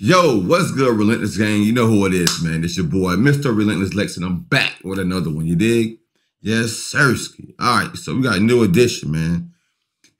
Yo, what's good, Relentless Gang? You know who it is, man. It's your boy, Mr. Relentless Lex, and I'm back with another one. You dig? Yes, Sirski. All right, so we got a new edition, man.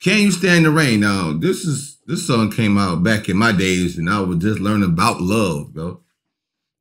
Can you stand the rain? Now, this is this song came out back in my days, and I was just learning about love, bro.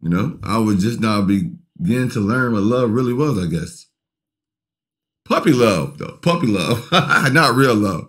You know, I was just now beginning to learn what love really was, I guess. Puppy love, though. Puppy love. Not real love.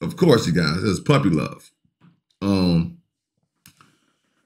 Of course, you guys. It's puppy love. Um,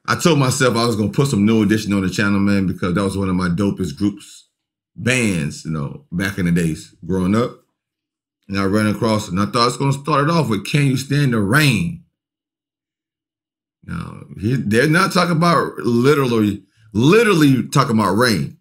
I told myself I was gonna put some new edition on the channel, man, because that was one of my dopest groups, bands, you know, back in the days growing up. And I ran across and I thought I was gonna start it off with "Can You Stand the Rain?" Now, he, they're not talking about literally, literally talking about rain.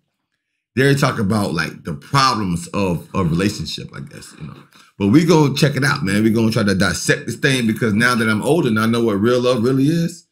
They're talking about like the problems of a relationship, I guess, you know. But we gonna check it out, man. we gonna try to dissect this thing because now that I'm older and I know what real love really is,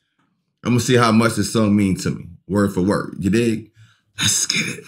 I'm gonna see how much this song means to me, word for word. You dig? Let's get it.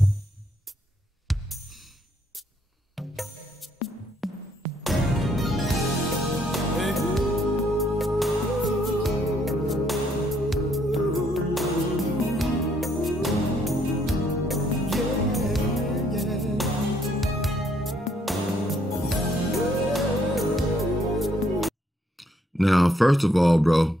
Now, first of all, bro,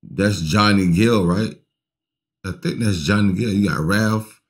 that's Johnny Gill, right? I think that's Johnny Gill. You got Ralph,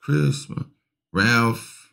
Chris, Ralph,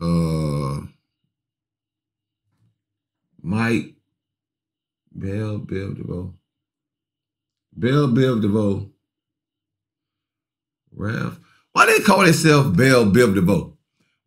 uh, Mike, Bill, Bill DeVoe, Bill, Bill DeVoe, Ralph. Why they call themselves Bell, Bill DeVoe?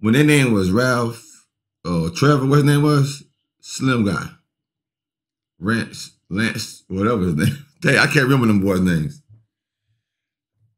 When their name was Ralph, uh, Trevor, what his name was? Slim guy. Rance, Lance, whatever his name. Dang, I can't remember them boys' names.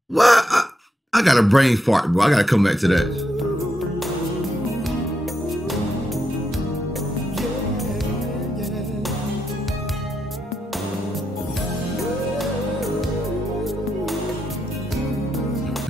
What? I, I got a brain fart, bro. I got to come back to that.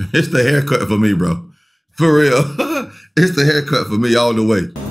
it's the haircut for me, bro. For real. it's the haircut for me all the way.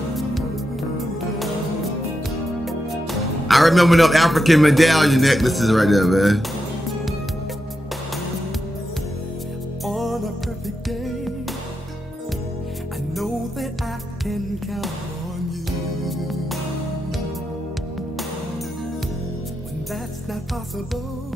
I remember them African medallion necklaces right there, man. On a perfect day, I know that I can count on you. When that's not possible.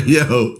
Yo,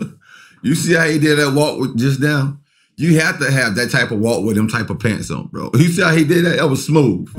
you see how he did that walk with just now? You have to have that type of walk with them type of pants on, bro. You see how he did that? That was smooth.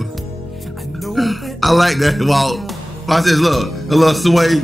I, I like that walk. Watch this, look. A little sway.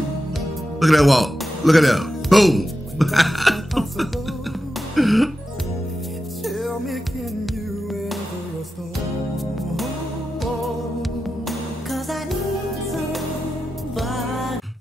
Look at that walk. Look at that. Boom.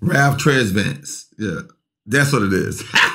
Ralph Tresvant. Yeah. That's what it is.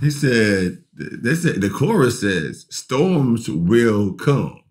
He said, they said the chorus says, storms will come.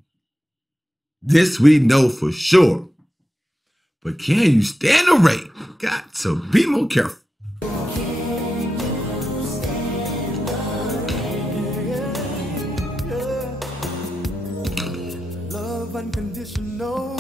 This we know for sure. But can you stand the rain? Got to be more careful. Unconditional.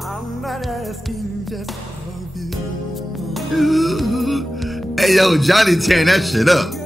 I'm not asking just of you. Hey, yo, Johnny tearing that shit up.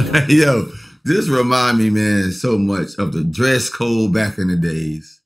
Yo, this remind me, man, so much of the dress code back in the days.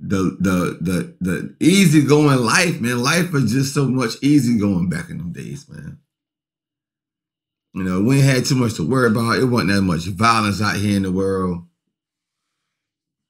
The the the the easy going life, man. Life was just so much easy going back in them days, man. You know, we had too much to worry about. It wasn't that much violence out here in the world.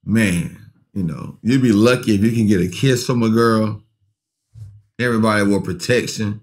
Man, you know, you'd be lucky if you can get a kiss from a girl. Everybody wore protection.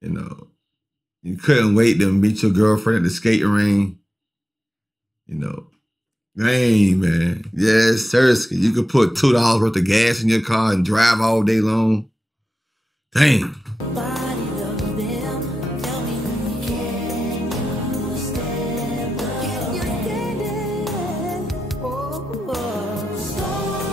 You know, you couldn't wait to meet your girlfriend at the skating ring. You know, dang, man. Yes, seriously. You could put $2 worth of gas in your car and drive all day long. Dang.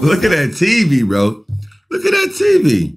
Look at that TV, bro. Look at that TV.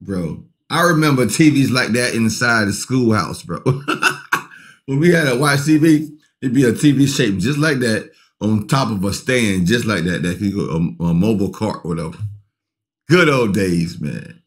Bro, I remember TVs like that inside the schoolhouse, bro. when we had to watch TV, it'd be a TV shaped just like that on top of a stand, just like that. That could go a, a mobile cart, whatever. Good old days, man.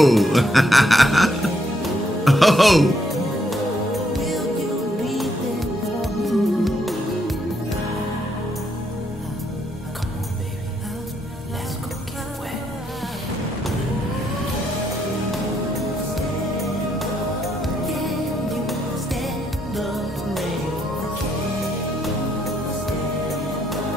Oh. oh.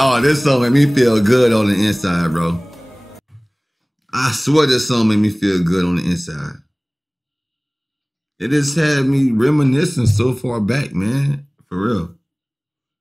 Oh, this song made me feel good on the inside, bro. I swear this song made me feel good on the inside. It just had me reminiscing so far back, man. For real.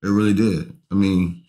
It really did. I mean,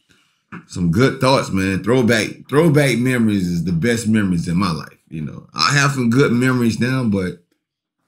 some good thoughts, man. Throwback, throwback memories is the best memories in my life. You know, I have some good memories now, but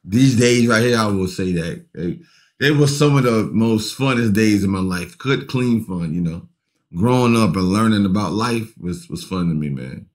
these days right here, I will say that they, they were some of the most funnest days of my life. Good, clean fun, you know growing up and learning about life was was fun to me, man.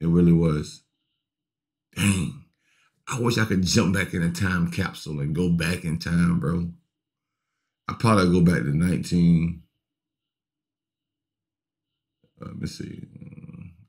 It really was. Dang. I wish I could jump back in a time capsule and go back in time, bro. I probably go back to 19. Uh, let me see.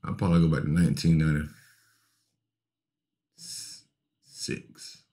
i probably go back to 1996.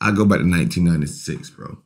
I go back to 1996, bro.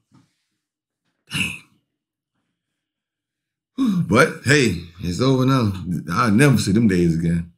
But hey, it's over now. I'll never see them days again.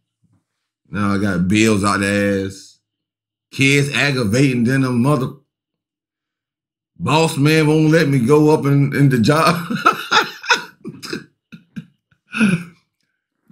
Now I got bills out the ass. Kids aggravating than a mother. Boss man won't let me go up in, in the job.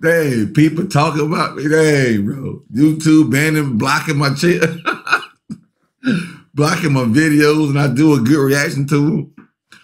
Dang, people talking about me. Dang, bro. YouTube banning, blocking my shit. blocking my videos and I do a good reaction to them.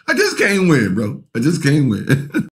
I just can't win, bro. I just can't win.